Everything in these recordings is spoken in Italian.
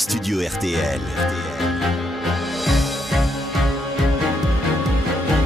studio RTL.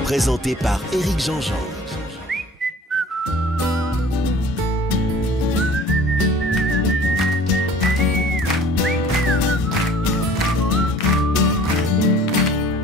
Présenté par Éric Jean-Jean.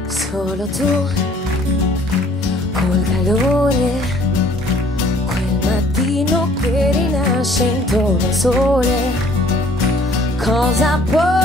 Solo tu, col calore, quel mattino che rinasce intorno al sole, cosa può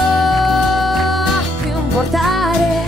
importare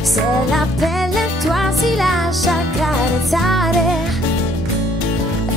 se la pelle tua si lascia accarezzare?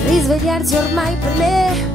Risvegliarsi ormai per me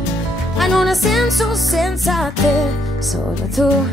ah, non ha senso senza te, solo tu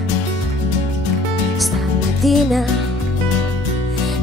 stamattina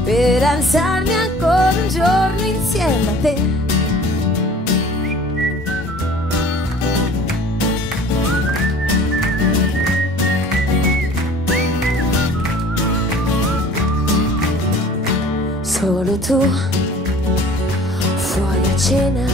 per alzarmi ancora un giorno insieme a te. Solo tu, fuori a cena,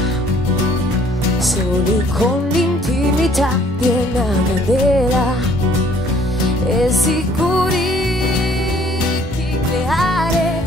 soli con l'intimità di candela. E sicuri di creare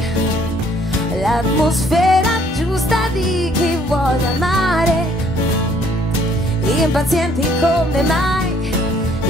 l'atmosfera giusta di chi vuole amare, impazienti come mai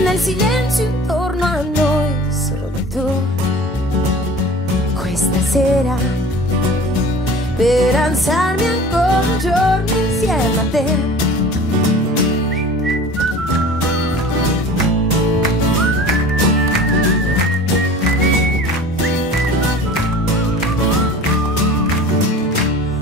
nel silenzio intorno per alzarmi ancora un giorno insieme a te.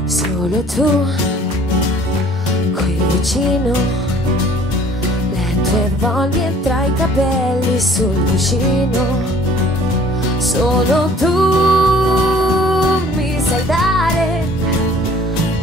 Solo tu, qui vicino, le tue voglie tra i capelli sul vicino. Solo tu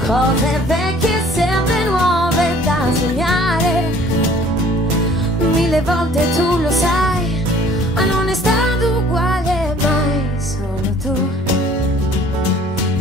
cose vecchie sempre nuove da sognare. Mille volte tu lo sai, ma non è stato uguale mai. Solo tu,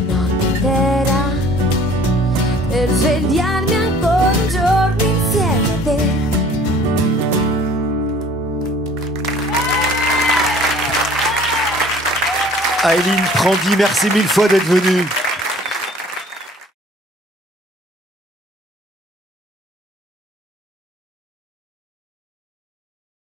notte intera, per svegliarmi ancora un giorno insieme a te. Aileen Prandi, merci mille fois d'être venue.